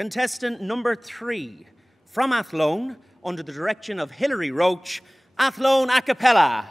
Contestant number three, from Athlone, under the direction of Hilary Roche, Athlone a cappella.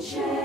change.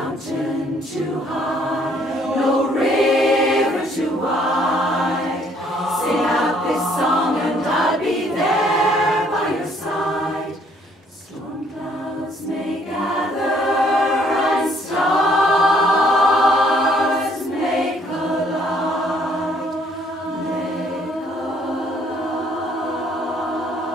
Come what may,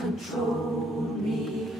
control me.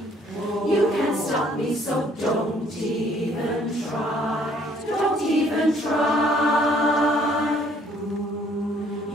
You can't stop me, so don't even try. Don't even try.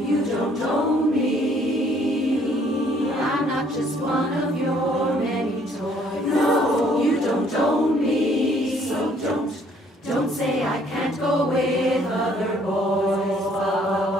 You don't own me. I'm not just one of your many toys. No, you don't own me. So don't, don't say I can't go with other boys.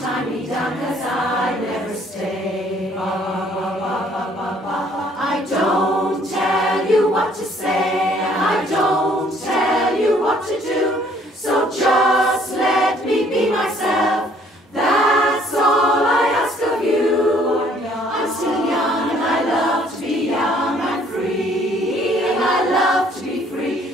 Time he done cause I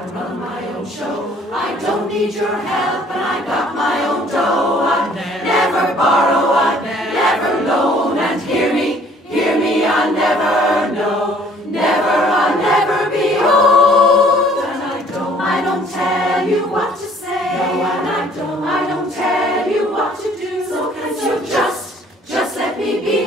I run my own show. I don't need your help, and I got my own dough. I never borrow, I never loan, and hear me, hear me, I never know. Never, I never be old, and I don't, I don't tell you what to say, no, and I don't, I don't tell you what to do. So can you just, just let me be.